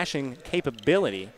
hashing capability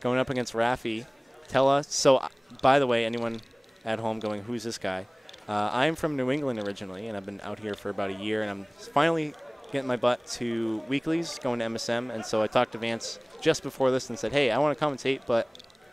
going up against Rafi. Tell us. So, uh, by the way, anyone at home going, who's this guy? Uh, I'm from New England originally, and I've been out here for about a year, and I'm finally getting my butt to weeklies, going to MSM. And so I talked to Vance just before this and said, hey, I want to commentate, but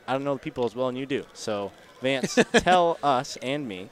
I don't know the people as well, and you do. So, Vance, tell us and me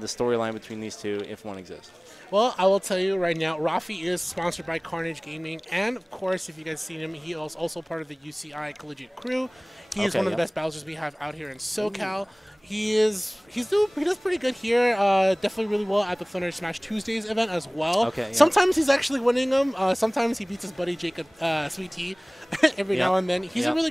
the storyline between these two, if one exists. Well, I will tell you right now, Rafi is sponsored by Carnage Gaming, and of course, if you guys seen him, he is also part of the UCI Collegiate crew. He is Okay, one of the best Bowsers we have out here in SoCal. He is he's doing he does pretty good here. Uh, definitely really well at the Thunder Smash Tuesdays event as well. Okay, yeah. Sometimes he's actually winning them. Uh, sometimes he beats his buddy Jacob uh, Sweet Tea every Yep. now and then. He's a really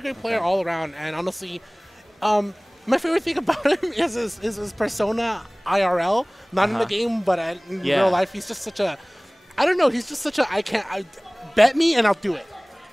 great player Okay. all around, and honestly, um, my favorite thing about him is his, is his persona IRL, not in Uh-huh. the game, but in Yeah. real life. He's just such a, I don't know. He's just such a I can't I, bet me and I'll do it.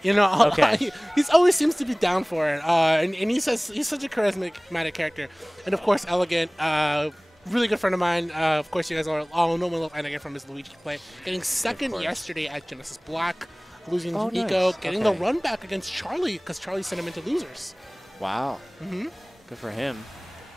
You know, Okay. he he's always seems to be down for it, uh, and, and he's says he's such a charismatic character, and of course, elegant. Uh, really good friend of mine. Uh, of course, you guys all, all know my love Elegant from his Luigi play. Getting second yesterday at Genesis Black, losing Oh, to Nico, nice. getting Okay. the run back against Charlie because Charlie sent him into losers. Wow. Mm-hmm. Good for him.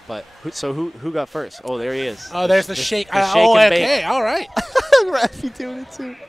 But who, so who who got first? Oh, there he is. Oh, there's the, shake. the uh, shake oh, and bake. okay, all right. Rafi doing it too.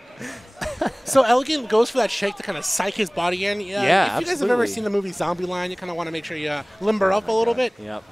So Elegant goes for that shake to kind of psych his body in. Yeah. Yeah, If you guys have ever seen the movie Zombieland, you kind of want to make sure you uh, limber up a little bit. Yep.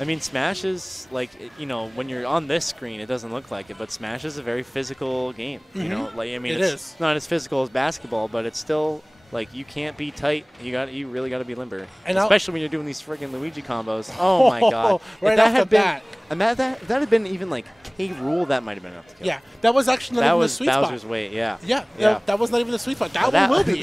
I mean, Smash is like you know when you're on this screen, it doesn't look like it, but Smash is a very physical game. You know, like I mean, Mm-hmm. It it's is. not as physical as basketball, but it's still like you can't be tight. You got you really got to be limber, And I'll- especially when you're doing these friggin' Luigi combos. Oh my god! If Right that off had the been, bat. and that that if that had been even like K Rool, that might have been enough to kill. Yeah, that was actually not that even was the sweet Bowser's spot. way. Yeah. Yeah, Yeah. That, that was not even the sweet spot. That, one will be.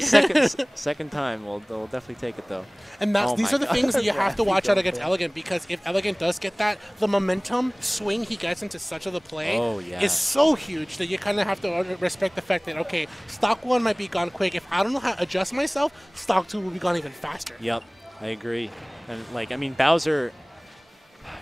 second second time. We'll we'll definitely take it though. and that's Oh these are the God. things that you have to watch out against. Elegant because if Elegant does get that, the momentum swing he gets into such of the play Oh, yeah. is so huge that you kind of have to respect the fact that okay, stock one might be gone quick. If I don't know how to adjust myself, stock two will be gone even faster. Yep, I agree. And like, I mean, Bowser,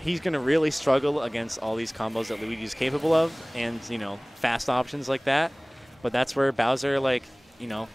he's gonna really struggle against all these combos that Luigi's capable of, and you know, fast options like that. But that's where Bowser, like, you know,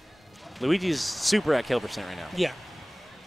Luigi's super at kill percent right now. Yeah.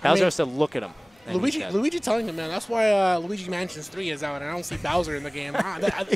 I Bowser mean- has to look at him. Luigi. Luigi telling him, man, that's why uh, Luigi Mansions 3 is out, and I don't see Bowser in the game. I,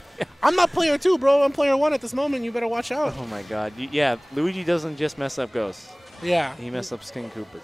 am not player 2, bro. I'm player 1 at this moment. You better watch out. Oh my God! Yeah, Luigi doesn't just mess up ghosts. Yeah. He messed up Skin Koopas.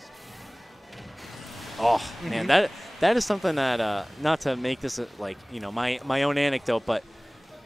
Oh Mm-hmm. man, that that is something that uh, not to make this uh, like you know my my own anecdote, but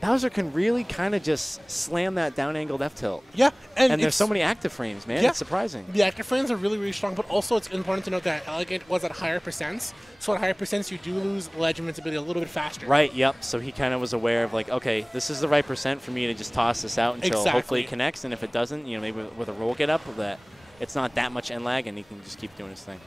Bowser can really kind of just slam that down angled F tilt. Yeah. And, And there's so many active frames, man. Yeah. It's surprising. The active frames are really, really strong, but also it's important to note that Elegant was at higher percents. So at higher percents, you do lose ledge invincibility a little bit faster. Right. Yep. So he kind of was aware of like, okay, this is the right percent for me to just toss this out until hopefully it connects, and if it doesn't, you know, maybe with a roll get up, of that it's not that much end lag, and he can just keep doing his thing.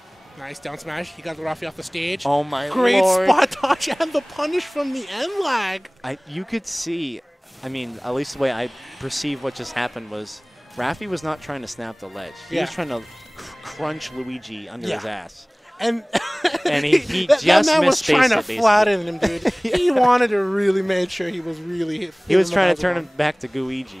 Nice down smash. He got the Rafi off the stage. Oh my Great lord! spot dodge and the punish from the end lag. I you could see, I mean, at least the way I perceive what just happened was, Rafi was not trying to snap the ledge. He was trying to cr- crunch Luigi under his ass. And, And he- he that, that just man was trying to basically. flatten him, dude. He wanted to really make sure he was really. He was trying to turn him back to Guigi.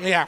Yeah.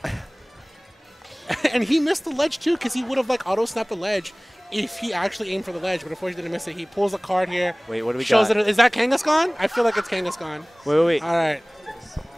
and he missed the ledge too because he would have like auto snapped the ledge if he actually aimed for the ledge, but unfortunately didn't miss it. He pulls a card here. Wait, what do we shows got? it. Is that Kangaskhan? I feel like it's Kangaskhan. Wait, wait, wait. All right.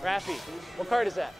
Rafi, what card is that?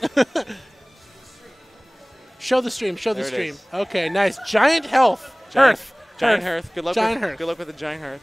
Show the stream. Show the There it stream. is. Okay, nice. Giant health. Giant, Hearth. Giant Hearth. Hearth. Good luck Giant with Hearth. good luck with the Giant Hearth.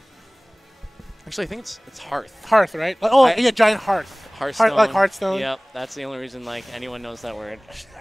Actually, I think it's it's Hearth. Hearth, right? Oh, I- yeah, giant hearth. Hearthstone. like Hearthstone. Yep, that's the only reason like anyone knows that word.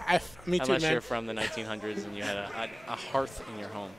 I, me too, Unless man. you're from the 1900s and you had a, a, a hearth in your home.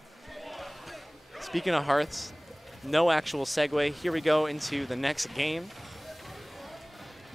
Speaking of hearths, no actual segue. Here we go into the next game.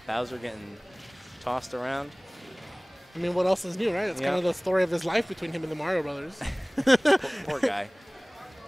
Bowser getting tossed around. I mean, what else is new, right? It's Yeah. kind of the story of his life between him and the Mario Brothers. Poor, poor guy.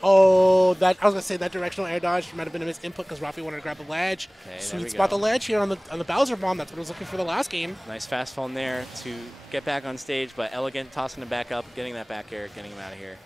oh, that I was gonna say that directional air dodge might have been his input because Rafi wanted to grab the ledge. Okay, Sweet spot go. the ledge here on the on the Bowser bomb. That's what I was looking for the last game. Nice fast phone there to get back on stage, but elegant tossing him back up, getting that back air, getting him out of here.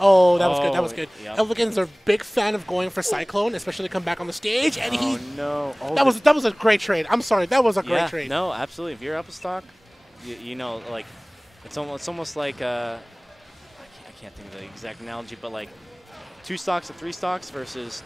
Oh, that was good. That was Oh, good. yep. Elegant's a big fan of going for Cyclone, especially to come back on the stage, and Oh he no! Oh, that was that was a great trade. I'm sorry, that was a great yeah, trade. No, absolutely. If you're up a stock, you, you know, like it's almost it's almost like uh, can't, I can't think of the exact analogy, but like two stocks to three stocks versus.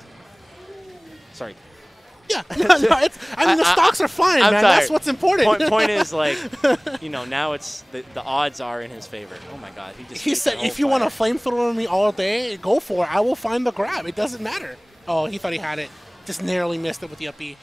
Sorry. Yeah, no, no, it's, I mean the I- stocks are fine, I'm man. tired. That's what's important. Point, point is like, you know, now it's the, the odds are in his favor. Oh my God, he just. he said, if you want to fire. flamethrower me all day, go for it. I will find the grab. It doesn't matter. Oh, he thought he had it. Just narrowly missed it with the up B.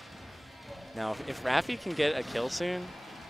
Now, if, if Rafi can get a kill soon,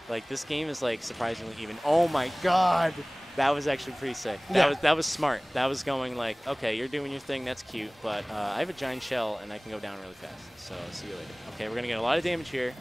like this game is like surprisingly even. Oh my God, that was actually pretty sick. That Yeah. was that was smart. That was going like, okay, you're doing your thing. That's cute, but uh, I have a giant shell and I can go down really fast. So see you later. Okay, we're gonna get a lot of damage here.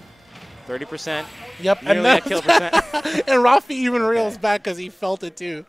Thirty percent. Yep, and at that kill percent. and Rafi even reels back because he felt it too.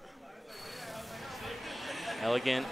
Elegant,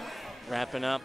wrapping up.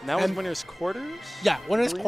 And that was winners quarters. Yeah, winners quarters.